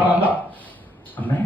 പറന്ത അമ്മേ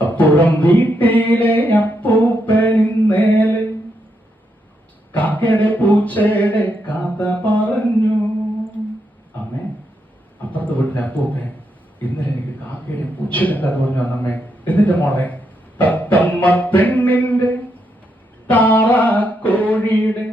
അപ്പുറം വീട്ടിലെ അപ്പൂപ്പനിന്നേലെ കാക്കയുടെ പൂച്ചയുടെ കഥ പറഞ്ഞു. അമ്മേ അപ്പുറത്ത് വീട്ടിലെ അപ്പൂപ്പൻ ഇന്നലെ എനിക്ക് കാക്കയുടെ പൂച്ചയുടെ കഥ പറഞ്ഞു അമ്മേ എന്നിട്ട് മോളെ തത്തമ്മ പെണ്ണിന്റെ താറാക്കോഴിയുടെ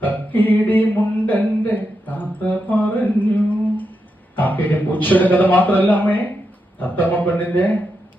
തക്കീടി മുണ്ടന്റെ കഥ പറഞ്ഞു. കാക്കയുടെ പൂച്ചയുടെ കഥ മാത്രമല്ല അമ്മേ തത്തമ്മ പെണ്ണിന്റെ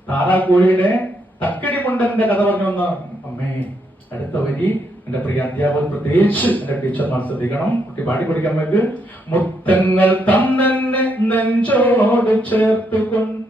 താറാക്കോഴിയുടെ തക്കടി മുണ്ടന്റെ കഥ പറഞ്ഞു വന്ന അമ്മേ അടുത്ത വരി. എന്റെ പ്രിയ അധ്യാപകൻ പ്രത്യേകിച്ച് എന്റെ ടീച്ചർമാർ ശ്രദ്ധിക്കണം. കുട്ടി പാടി പഠിക്കാൻ വേണ്ട. മുത്തങ്ങൾ തന്നെ നെഞ്ചോട് ചേർത്തുകൊണ്ട്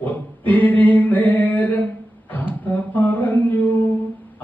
ഒത്തിരി നേരം കഥ പറഞ്ഞു.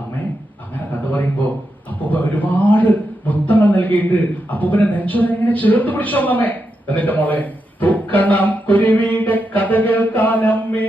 അമ്മേ അങ്ങനെ കഥ പറയുമ്പോ അപ്പൂപ്പ ഒരുപാട് മുത്തങ്ങൾ നൽകിയിട്ട് അപ്പൂപ്പനെ നെഞ്ചോടെ എങ്ങനെ ചേർത്ത് പിടിച്ചോ അമ്മേ. എന്നിട്ട് മോളെ തൂക്കണം കുരുവിയുടെ കഥ കേൾക്കാൻ അമ്മേ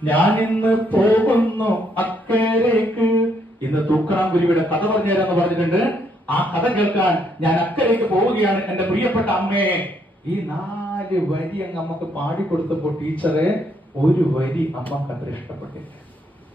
ഞാൻ ഇന്ന് പോകുന്നു അക്കരേക്ക് ഇന്ന് തൂക്കണം കുരുവിയുടെ കഥ പറഞ്ഞുതരാന്ന് പറഞ്ഞിട്ടുണ്ട്. ആ കഥ കേൾക്കാൻ ഞാൻ അക്കരേക്ക് പോവുകയാണ് എന്റെ പ്രിയപ്പെട്ട അമ്മേ. ഈ നാല് വരി അങ്ങ് അമ്മയ്ക്ക് പാടിക്കൊടുത്തപ്പോ ടീച്ചറെ ഒരു വരി അമ്മയ്ക്ക് അത്ര ഇഷ്ടപ്പെട്ടില്ല.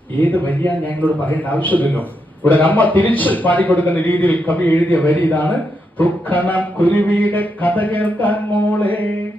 ഏത് വരിയാണ് ഞങ്ങളോട് പറയേണ്ട ആവശ്യമില്ലല്ലോ. ഇവിടെ അമ്മ തിരിച്ച് പാടിക്കൊടുക്കുന്ന രീതിയിൽ കവി എഴുതിയ വരി ഇതാണ്. തൂക്കണം കുരുവിയുടെ കഥ കേൾക്കാൻ മോളെ.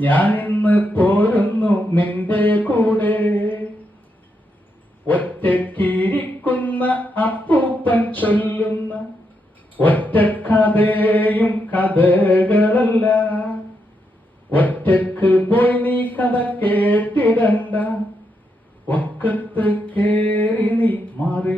ഞാൻ ഇന്ന് പോരുന്നു നിന്റെ കൂടെ. ഒറ്റക്കിരിക്കുന്ന അപ്പൂപ്പൻ ചൊല്ലുന്ന ഒറ്റ കഥയും കഥകളല്ല. ഒറ്റയ്ക്ക് പോയി നീ കഥ കേട്ടിടണ്ട. ഒക്കത്ത് കേറി നീ മോനെ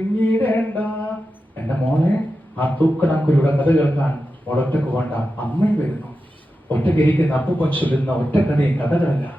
ആ തൂക്കണക്കുരുടെ കഥ കേൾക്കാൻ ഒളറ്റക്ക് വേണ്ട അമ്മയും വരുന്നു. ഒറ്റക്കിരിക്കുന്ന അപ്പൂപ്പൻ ചൊല്ലുന്ന ഒറ്റ കഥയും കഥകളല്ല.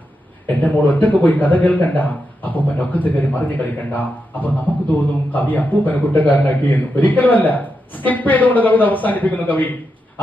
എന്റെ മോൾ ഒറ്റയ്ക്ക് പോയി കഥ കേൾക്കണ്ട അപ്പൂപ്പൻ ഒക്കത്ത് കയറി മറിഞ്ഞു കളിക്കണ്ട. അപ്പൊ നമുക്ക് തോന്നും കവി അപ്പൂപ്പനെ കുറ്റക്കാരനാക്കിയെന്ന് ഒരിക്കലുമല്ല. സ്കിപ്പ് ചെയ്തുകൊണ്ട് കവിത അവസാനിപ്പിക്കുന്നു കവി.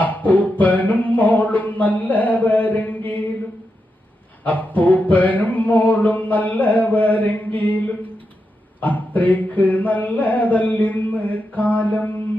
അപ്പൂപ്പനും മോളും നല്ലവരെങ്കിലും. അപ്പൂപ്പനും മോളും നല്ലവരെങ്കിലും. അത്രയ്ക്ക് നല്ലതല്ലിന്ന് കാലം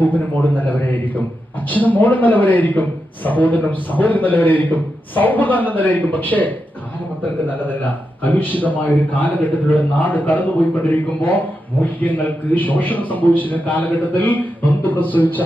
അപ്പൂപ്പനും മോളും നല്ലവരായിരിക്കും. അച്ഛനും മോളും നല്ലവരായിരിക്കും. സഹോദരനും സഹോദരൻ നല്ലവരായിരിക്കും. സൗഹൃദം നല്ലവരായിരിക്കും. പക്ഷേ കാലം അത്രയ്ക്ക് നല്ലതല്ല. കലുഷിതമായ ഒരു കാലഘട്ടത്തിലൂടെ നാട് കടന്നുപോയിക്കൊണ്ടിരിക്കുമ്പോ മൂല്യങ്ങൾക്ക് ശോഷണം സംഭവിച്ചിരുന്ന കാലഘട്ടത്തിൽ ബന്ധു പ്രസവിച്ച